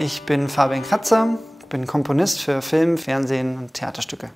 Ich bin Fabian Kratzer, bin Komponist für Film, Fernsehen und Theaterstücke.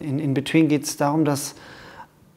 In In Between geht es darum, dass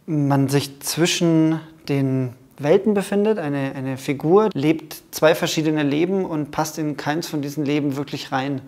man sich zwischen den Welten befindet. Eine, eine Figur lebt zwei verschiedene Leben und passt in keins von diesen Leben wirklich rein.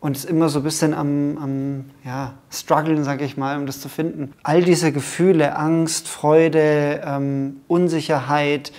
Und ist immer so ein bisschen am, am ja, struggeln, sage ich mal, um das zu finden. All diese Gefühle, Angst, Freude, ähm, Unsicherheit,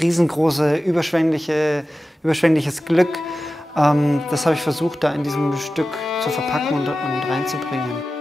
riesengroße, überschwängliche, überschwängliches Glück, das habe ich versucht, da in diesem Stück zu verpacken und, und reinzubringen.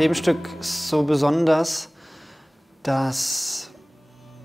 Dem Stück so besonders, dass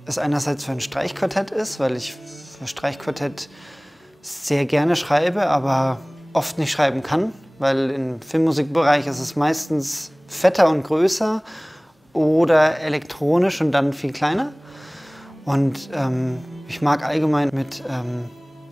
es einerseits für ein Streichquartett ist, weil ich für Streichquartett sehr gerne schreibe, aber oft nicht schreiben kann, weil im Filmmusikbereich ist es meistens fetter und größer oder elektronisch und dann viel kleiner. Und ähm, ich mag allgemein mit ähm,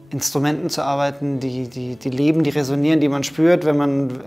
Instrumenten zu arbeiten, die, die, die leben, die resonieren, die man spürt, wenn man,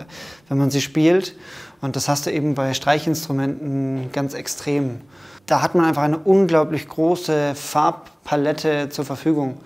wenn man sie spielt. Und das hast du eben bei Streichinstrumenten ganz extrem. Da hat man einfach eine unglaublich große Farbpalette zur Verfügung,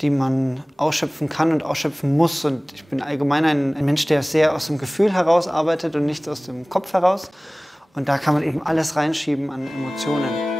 die man ausschöpfen kann und ausschöpfen muss. Und ich bin allgemein ein, ein Mensch, der sehr aus dem Gefühl heraus arbeitet und nicht aus dem Kopf heraus. Und da kann man eben alles reinschieben an Emotionen.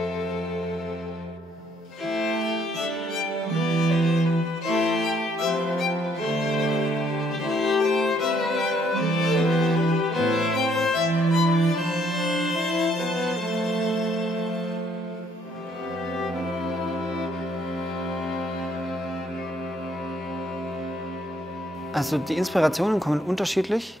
Also die Inspirationen kommen unterschiedlich.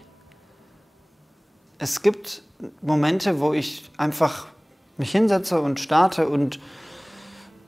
Es gibt Momente, wo ich einfach mich hinsetze und starte und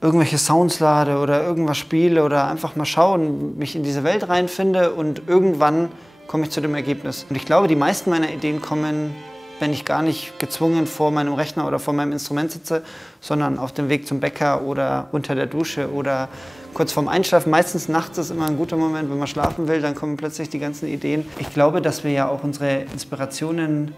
irgendwelche Sounds lade oder irgendwas spiele oder einfach mal schaue und mich in diese Welt reinfinde und irgendwann komme ich zu dem Ergebnis. Und ich glaube, die meisten meiner Ideen kommen, wenn ich gar nicht gezwungen vor meinem Rechner oder vor meinem Instrument sitze, sondern auf dem Weg zum Bäcker oder unter der Dusche oder kurz vorm Einschlafen. Meistens nachts ist immer ein guter Moment, wenn man schlafen will, dann kommen plötzlich die ganzen Ideen. Ich glaube, dass wir ja auch unsere Inspirationen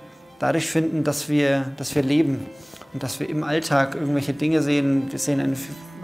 dadurch finden, dass wir, dass wir leben und dass wir im Alltag irgendwelche Dinge sehen. Wir sehen eine,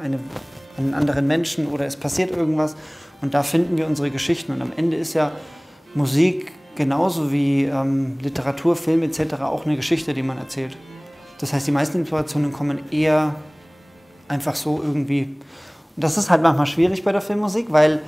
eine, einen anderen Menschen oder es passiert irgendwas und da finden wir unsere Geschichten. Und am Ende ist ja Musik genauso wie ähm, Literatur, Film etc. auch eine Geschichte, die man erzählt. Das heißt, die meisten Inspirationen kommen eher einfach so irgendwie das ist halt manchmal schwierig bei der Filmmusik, weil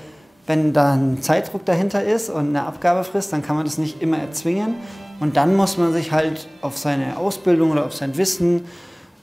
wenn da ein Zeitdruck dahinter ist und eine Abgabefrist, dann kann man das nicht immer erzwingen. Und dann muss man sich halt auf seine Ausbildung oder auf sein Wissen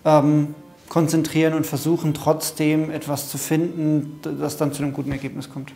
ähm, konzentrieren und versuchen trotzdem etwas zu finden, das dann zu einem guten Ergebnis kommt.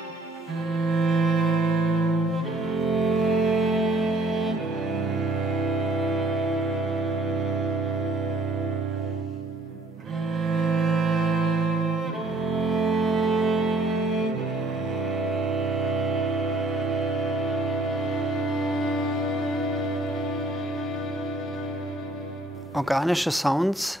Organische Sounds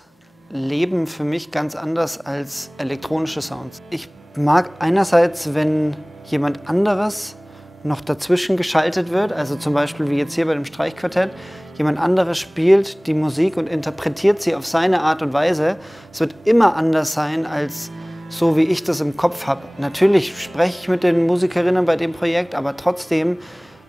leben für mich ganz anders als elektronische Sounds. Ich mag einerseits, wenn jemand anderes noch dazwischen geschaltet wird, also zum Beispiel wie jetzt hier bei dem Streichquartett, jemand anderes spielt die Musik und interpretiert sie auf seine Art und Weise. Es wird immer anders sein als so, wie ich das im Kopf habe. Natürlich spreche ich mit den Musikerinnen bei dem Projekt, aber trotzdem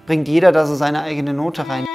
bringt jeder da so seine eigene Note rein.